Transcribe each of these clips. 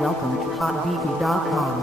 Welcome to HotDV.com.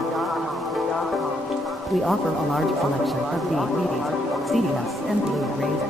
We offer a large selection of DVDs, CDs, and Blu-rays.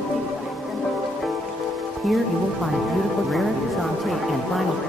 Here you will find beautiful rarities on tape and vinyl.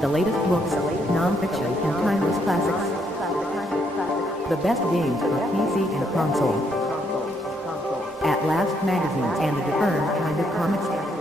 The latest books, non-fiction, and timeless classics. The best games for PC and console. At Last magazines and a different kind of comics.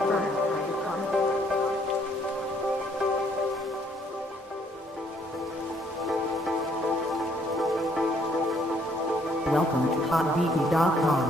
Welcome to HotDV.com.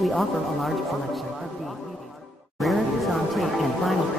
We offer a large selection of DVDs, rarities on tape and vinyl.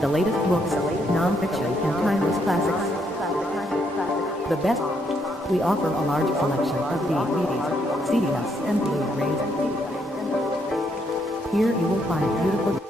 The latest books, non-fiction, and timeless classics. The best. We offer a large selection of DVDs, CDs, and Blu-rays. Here you will find beautiful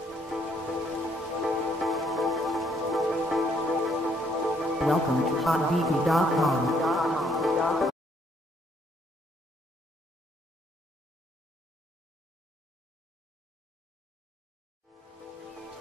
Welcome to HotDV.com.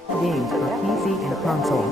Games for PC and console.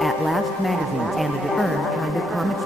At Last magazines and a different kind of comics.